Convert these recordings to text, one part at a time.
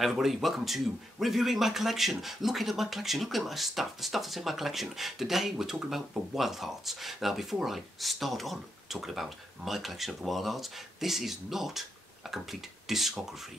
Hi everybody, welcome to reviewing my collection, looking at my collection, looking at my stuff, the stuff that's in my collection. Today we're talking about the Wild Hearts. Now before I start on talking about my collection of the Wild Hearts, this is not a complete discography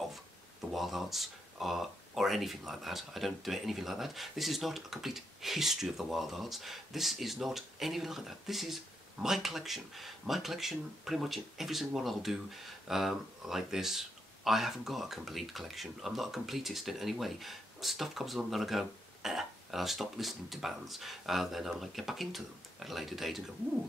of the Wild Hearts uh, or anything like that. I don't do anything like that. This is not a complete history of the Wild Hearts. This is not anything like that. This is my collection. My collection, pretty much in every single one I'll do um, like this, I haven't got a complete collection. I'm not a completist in any way. Stuff comes along and I go, eh, and I stop listening to bands. Uh, then I might get back into them at a later date and go, ooh,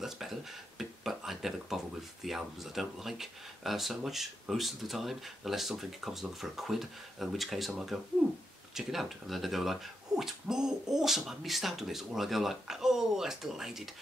that's better. But, but I never bother with the albums I don't like uh, so much most of the time, unless something comes along for a quid, in which case I might go, ooh, check it out. And then I go like, oh, it's more awesome, I missed out on this. Or I go like, oh, I still hate it.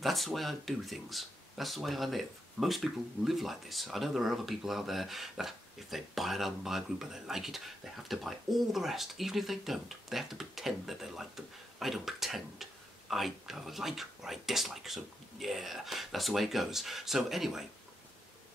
That's the way I do things. That's the way I live. Most people live like this. I know there are other people out there that if they buy an album by a group and they like it, they have to buy all the rest. Even if they don't, they have to pretend that they like them. I don't pretend. I either like or I dislike. So yeah, that's the way it goes. So anyway,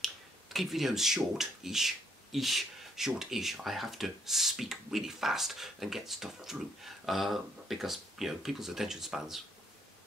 to keep videos short-ish, ish, short-ish, I have to speak really fast and get stuff through uh, because you know people's attention spans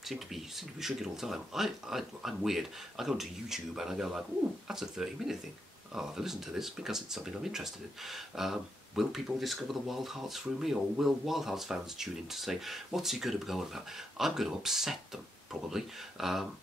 seem to be seem to be shrinking all the time. I, I I'm weird. I go into YouTube and I go like, ooh, that's a 30 minute thing. I'll have a listen to this because it's something I'm interested in. Um, will people discover the Wild Hearts through me, or will Wild Hearts fans tune in to say, what's he going to be going about? I'm going to upset them, probably. Um,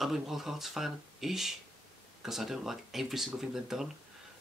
I'm a Wild Hearts fan-ish, because I don't like every single thing they've done.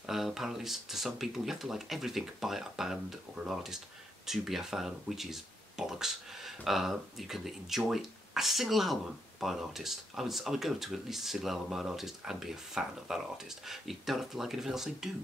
Uh, apparently, to some people, you have to like everything by a band or an artist to be a fan, which is bollocks. Uh, you can enjoy a single album by an artist. I would, I would go to at least a single album by an artist and be a fan of that artist. You don't have to like anything else they do.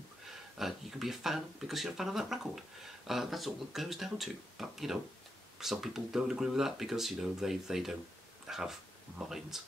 Uh, you can be a fan because you're a fan of that record. Uh, that's all it goes down to. But, you know, some people don't agree with that because, you know, they, they don't have minds.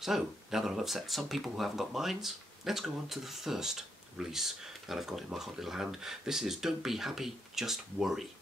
So, now that I've upset some people who haven't got minds, let's go on to the first release that I've got in my hot little hand. This is Don't Be Happy, Just Worry.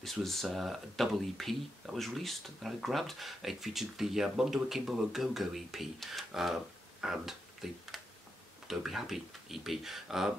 This was uh, a double EP that was released that I grabbed. It featured the uh, Mondo Akimbo A Go Go EP uh, and the Don't Be Happy EP. Um,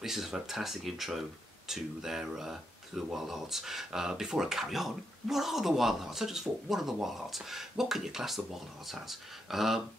this is a fantastic intro to their uh, to the Wild Hearts. Uh, before I carry on, what are the Wild Hearts? I just thought, what are the Wild Hearts? What can you class the Wild Hearts as? Um,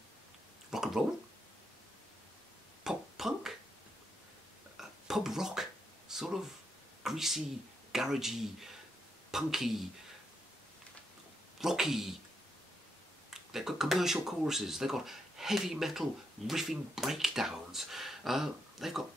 rock and roll? Pop punk? Uh, pub rock? Sort of greasy garagey, punky, rocky. They've got commercial choruses. They've got heavy metal riffing breakdowns. Uh, they've got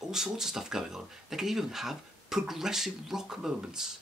all sorts of stuff going on. They can even have progressive rock moments.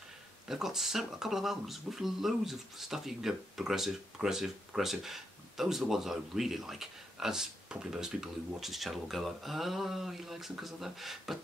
They've got several, a couple of albums with loads of stuff you can go progressive, progressive, progressive. Those are the ones I really like, as probably most people who watch this channel will go like, oh, he likes them because of that. But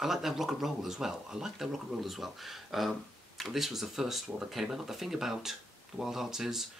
I like their rock and roll as well. I like their rock and roll as well. Um, this was the first one that came out. The thing about the Wild Hearts is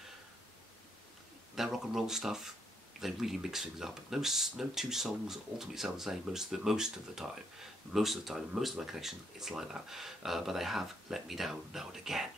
their rock and roll stuff. They really mix things up. No, no two songs ultimately sound the same most of the, most of the time. Most of the time, most of my collection, it's like that. Uh, but they have let me down now and again.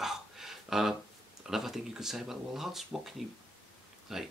Oh. Uh, another thing you could say about the Wild Hearts. What can you say?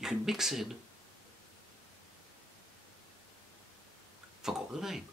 You can mix in Forgot the name.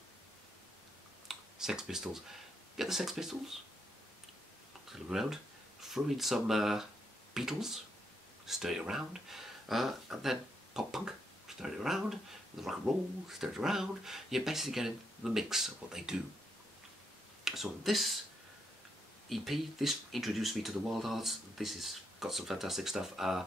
Sex Pistols. Get the Sex Pistols. Turn around. Throw in some uh, Beatles. Stir it around. Uh, and then pop punk. Stir it around. The rock and roll. Stir it around. You're basically getting the mix of what they do. So this EP, this introduced me to the Wild Hearts. This has got some fantastic stuff. Uh,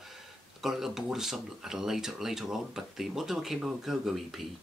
got a little bored of some at a later later on, but the Mondo Akimbo Go Go EP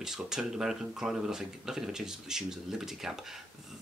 which has got Turning American, Crying Over Nothing, Nothing Ever Changes But the Shoes and Liberty Cap.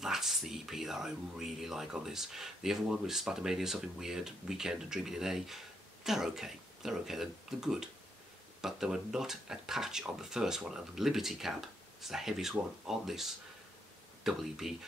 That's the EP that I really like on this. The other one with Splattermania, Something Weird, Weekend and Dreaming in A, they're okay. They're okay, they're, they're good. But they were not a patch on the first one, and Liberty Cap is the heaviest one on this double EP.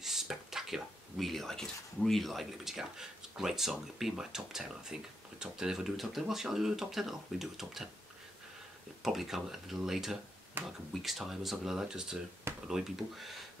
Spectacular. Really like it. Really like Liberty Cap. It's a great song. It'd be in my top 10, I think. My top 10, if I do a top 10, well, shall I do a top 10? Oh, we do a top 10. It'll probably come a little later like a week's time or something like that just to annoy people.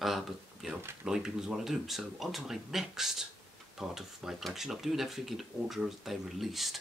Uh, but, you know, annoying people is what I do. So on to my next part of my collection. I'm doing everything in order they released.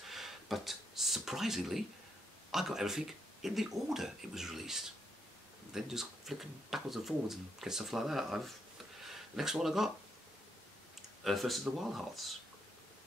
But surprisingly, I got everything in the order it was released. then just flicking backwards and forwards and get stuff like that. I've the next one I got Earth versus the Wild Hearts.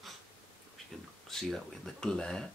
If you can see that in the glare.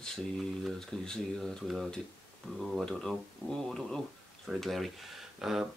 See, uh, can you see that without it? Oh, I don't know. Oh, I don't know. It's very glary. Um,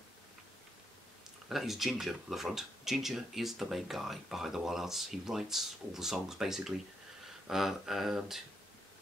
that is Ginger on the front. Ginger is the main guy behind the Wild Hearts. He writes all the songs basically, uh, and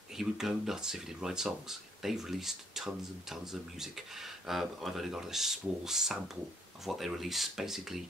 he would go nuts if he didn't write songs. They've released tons and tons of music. Um, I've only got a small sample of what they release. Basically,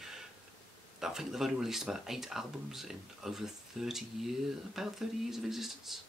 I think they've only released about eight albums in over 30 years, about 30 years of existence.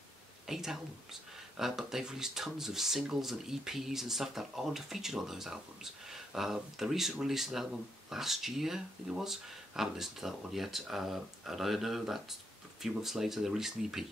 Eight albums. Uh, but they've released tons of singles and EPs and stuff that aren't featured on those albums. Um, the recent released an album last year, I think it was. I haven't listened to that one yet, uh, and I know that a few months later they released an EP.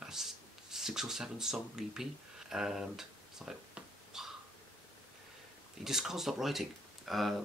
A six or seven song EP, and it's like, he just can't stop writing. Uh,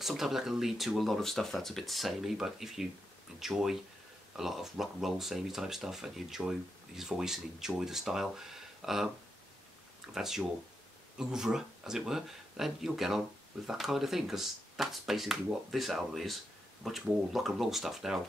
sometimes that can lead to a lot of stuff that's a bit samey, but if you enjoy a lot of rock and roll samey type stuff and you enjoy his voice and enjoy the style, um, that's your oeuvre, as it were, then you'll get on with that kind of thing because that's basically what this album is. Much more rock and roll stuff. Now,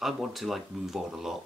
I want to like move on a lot,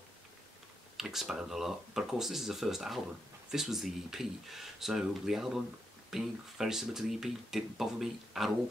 expand a lot, but of course this is the first album. This was the EP, so the album being very similar to the EP didn't bother me at all.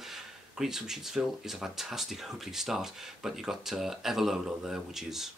Greetings from Shitsville is a fantastic opening start, but you got uh, Everlone on there, which is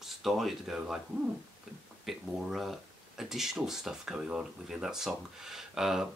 started to go like, ooh, a bit more uh, additional stuff going on within that song. Uh,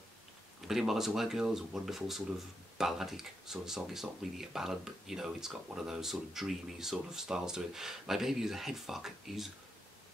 Million Miles Away Girl is a wonderful sort of balladic sort of song. It's not really a ballad, but you know, it's got one of those sort of dreamy sort of styles to it. My Baby is a Head Fuck is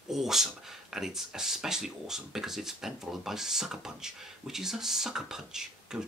awesome, and it's especially awesome because it's then followed by Sucker Punch, which is a sucker punch. Goes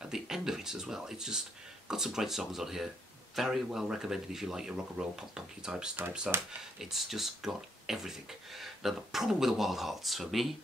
at the end of it as well. It's just got some great songs on here. Very well recommended if you like your rock and roll, pop punky type type stuff. It's just got everything. Now the problem with the Wild Hearts for me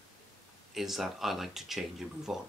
is that I like to change and move on.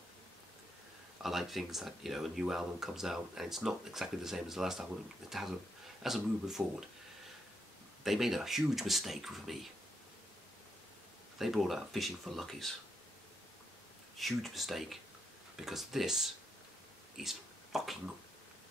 I like things that you know a new album comes out and it's not exactly the same as the last album. It has a has a movement forward. They made a huge mistake with me. They brought out Fishing for Luckies. Huge mistake because this is fucking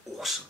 awesome.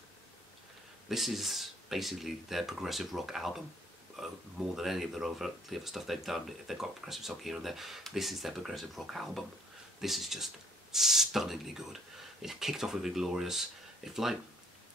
This is basically their progressive rock album. Uh, more than any of their other, the other stuff they've done, if they've got progressive song here and there, this is their progressive rock album. This is just stunningly good. It kicked off with Inglorious. If like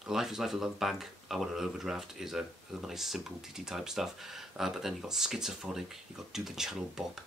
Life is Life a Love Bank, I Want an Overdraft is a, a nice simple ditty type stuff. Uh, but then you've got Schizophrenic, you've got Do the Channel Bop,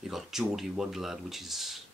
you've got Geordie Wonderland, which is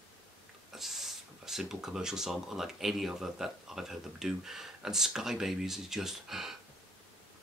simple commercial song, unlike any other that I've heard them do. And Sky Babies is just,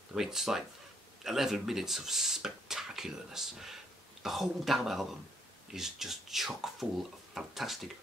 I mean, it's like 11 minutes of spectacularness. The whole damn album is just chock full of fantastic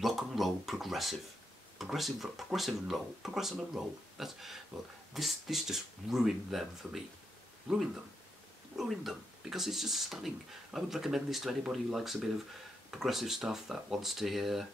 rock and roll progressive. Progressive, progressive and roll, progressive and roll. That's well. This this just ruined them for me. Ruined them, ruined them because it's just stunning. I would recommend this to anybody who likes a bit of progressive stuff that wants to hear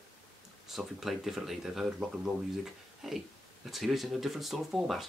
something played differently. They've heard rock and roll music. Hey, let's hear it in a different sort of format.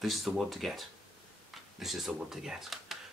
This is the one to get. This is the one to get.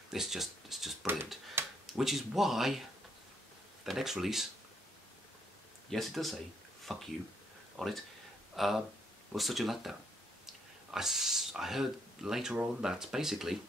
This just it's just brilliant. Which is why the next release yes it does say fuck you on it, uh, was such a letdown. I, I heard later on that basically,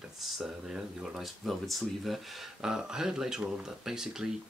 that's uh, yeah, you've got a nice velvet sleeve there, uh, I heard later on that basically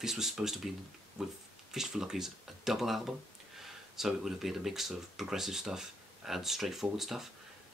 this was supposed to be with Fish for Luckies a double album, so it would have been a mix of progressive stuff and straightforward stuff,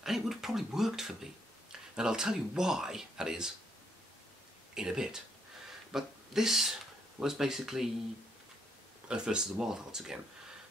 and it would have probably worked for me. And I'll tell you why that is in a bit. But this was basically Earth versus the Wild Hearts again.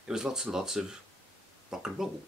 It was lots and lots of rock and roll.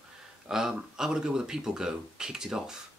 Um, I Want to Go Where the People Go kicked it off.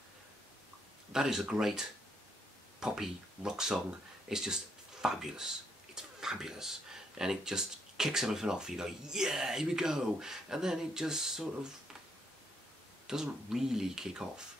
That is a great poppy rock song. It's just fabulous. Fabulous. And it just kicks everything off. You go, yeah, here we go. And then it just sort of doesn't really kick off.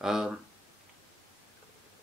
Um,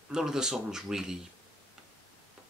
none of the songs really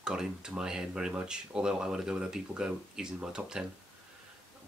got into my head very much. Although I Want to Go Where People Go is in my top 10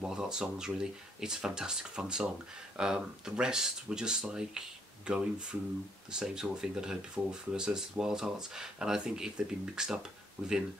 Wild Heart songs really. It's a fantastic fun song. Um, the rest were just like going through the same sort of thing I'd heard before for versus Wild Hearts and I think if they'd been mixed up within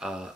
uh,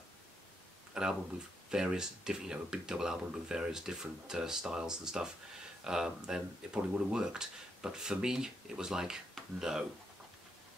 an album with various different, you know, a big double album with various different uh, styles and stuff, um, then it probably would have worked. But for me, it was like, no.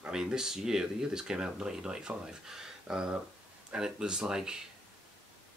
I mean, this year, the year this came out, 1995, uh, and it was like,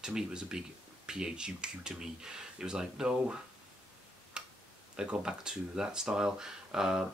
to me, it was a big PHUQ to me. It was like, no, they've gone back to that style. Uh,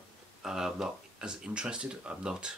I'm not as interested. I'm not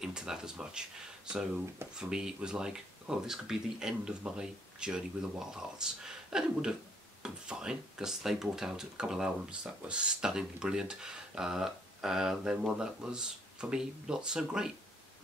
into that as much. So for me, it was like, oh, this could be the end of my journey with the Wild Hearts, and it would have been fine because they brought out a couple of albums that were stunningly brilliant, uh, and then one that was for me not so great.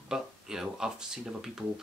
But you know, I've seen other people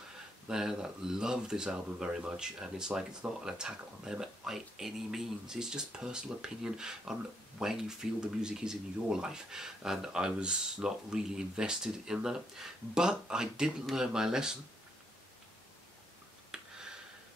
there that love this album very much and it's like it's not an attack on them by any means. It's just personal opinion. On where you feel the music is in your life. And I was not really invested in that. But I didn't learn my lesson.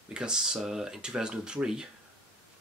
Because uh, in 2003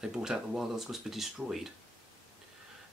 they brought out The Wild Hearts Must Be Destroyed.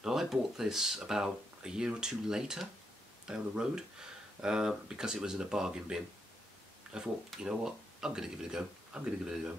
Now I bought this about a year or two later down the road uh, because it was in a bargain bin. I thought, you know what, I'm going to give it a go. I'm going to give it a go.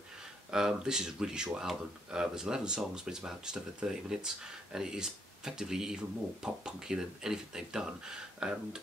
Um, this is a really short album. Uh, there's 11 songs, but it's about just over 30 minutes, and it is effectively even more pop punky than anything they've done. And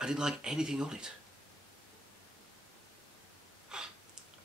I didn't like anything on it.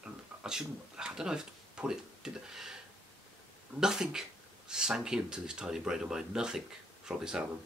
And I shouldn't. I don't know if to put it. Did nothing sank into this tiny brain of mine. Nothing from this album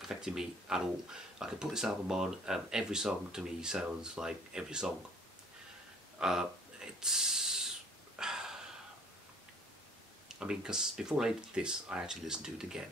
affected me at all. I can put this album on and every song to me sounds like every song. Uh, it's... I mean, because before I did this, I actually listened to it again.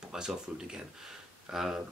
Put myself through it again. Um,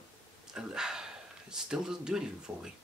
and it still doesn't do anything for me.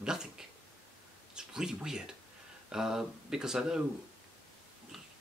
Nothing. It's really weird. Uh, because I know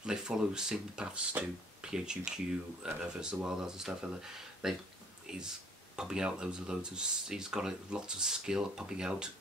they follow sync paths to PHUQ, uh, versus the Wild and stuff, and they he's pumping out loads and loads of. He's got a, lots of skill at pumping out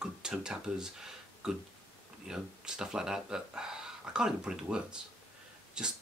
good toe tappers, good, you know, stuff like that. But I can't even put it into words. Just,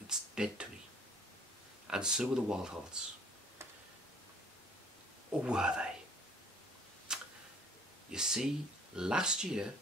it's dead to me. And so were the Wild Hearts. Or were they? You see, last year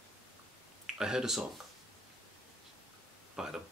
I heard a song by them,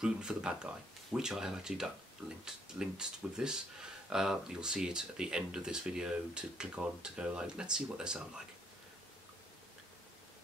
rooting for the bad guy, which I have actually done, linked linked with this. Uh, you'll see it at the end of this video to click on to go like, let's see what they sound like.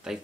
They,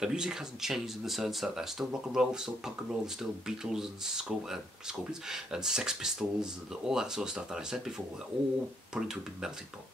the music hasn't changed in the sense that they're still rock and roll, still punk and roll, still Beatles and Scorp uh, Scorpions and Sex Pistols and all that sort of stuff that I said before. They're all put into a big melting pot.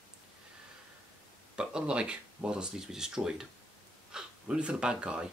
But unlike Hearts Need to Be Destroyed, Rooting for the Bad Guy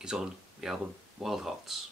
is on the album Wild Hearts.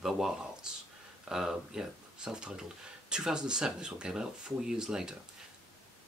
The Wild Hearts. Um, yeah, self-titled. 2007 this one came out, four years later.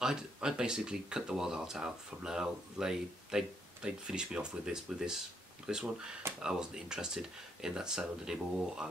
I'd, I'd basically cut the Wild Heart out from now. They, they, they'd finish me off with this, with this, this one. I wasn't interested in that sound anymore. I,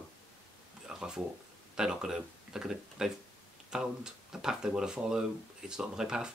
I thought they're not gonna, they're gonna, they've found the path they want to follow. It's not my path.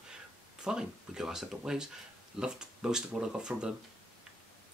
Fine, we go our separate ways. Loved most of what I got from them.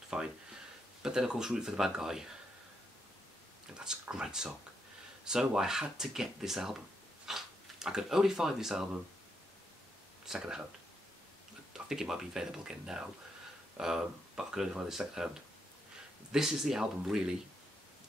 Fine. But then of course root for the bad guy. That's a great song. So I had to get this album. I could only find this album second hand. I think it might be available again now, um, but I could only find it second hand. This is the album really,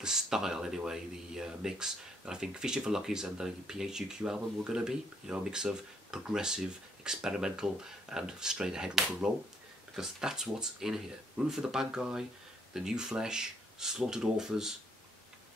the style anyway, the uh, mix that I think Fisher for Luckies and the PHUQ album were going to be. You know, a mix of progressive, experimental and straight ahead rock and roll. Because that's what's in here. Room for the Bad Guy, The New Flesh, Slaughtered Authors,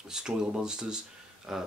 Destroy All Monsters, uh,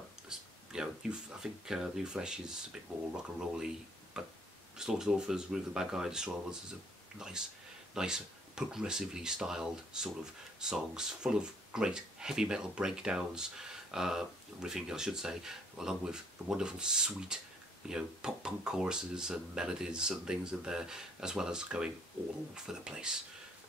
you know, I think uh, New Flesh is a bit more rock and rolly, but Slaughtered Authors, Root of the Bad Guy, Destroy All is a nice, nice, progressively styled sort of songs, full of great heavy metal breakdowns, uh, riffing I should say, along with the wonderful sweet, you know, pop punk choruses and melodies and things in there, as well as going all over the place.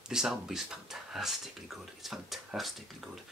This album is fantastically good. It's fantastically good.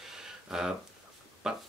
Uh, but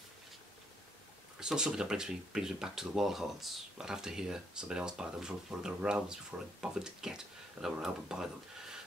it's not something that brings me brings me back to the Wild Hearts. I'd have to hear something else by them from one of their albums before I bothered to get another album by them.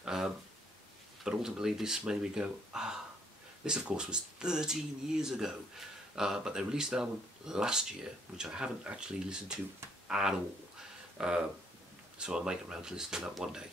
Um, but ultimately, this made me go, ah, this of course was 13 years ago. Uh, but they released an album last year, which I haven't actually listened to at all. Uh, so I might get around to listening to that one day.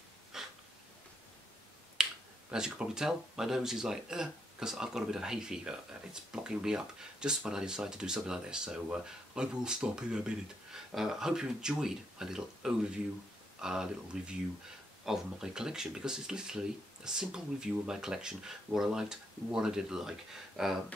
As you can probably tell, my nose is like, because I've got a bit of hay fever and it's blocking me up just when I decide to do something like this. So uh, I will stop in a minute. Uh, I hope you enjoyed my little overview, uh, little review of my collection because it's literally a simple review of my collection, what I liked, what I didn't like. Um,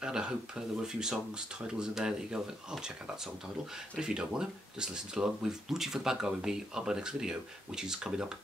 and I hope uh, there were a few songs titles in there that you go, I'll check out that song title. And if you don't want to, just listen to along with Rooting for the Bad Guy with me on my next video, which is coming up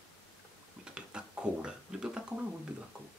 that corner. Will it be that corner or will it be that corner?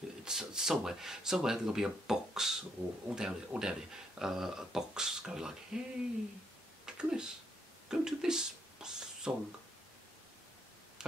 It's somewhere. Somewhere there'll be a box, or all down here, all down here, uh, a box going like, hey, click on this, go to this song.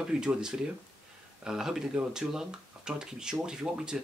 I hope you enjoyed this video. I uh, hope it didn't go on too long. I've tried to keep it short. If you want me to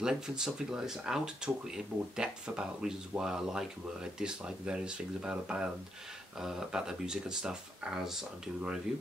lengthen something like this out and talk in more depth about reasons why I like and why I dislike various things about a band, uh, about their music and stuff as I'm doing my review,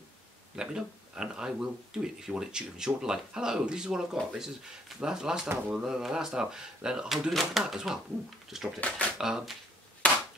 let me know and I will do it. If you want it short, like, hello, this is what I've got, this is the last, last album, the last album, then I'll do it after that as well. Ooh, just dropped it. Um,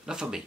enough for me.